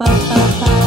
哈哈哈。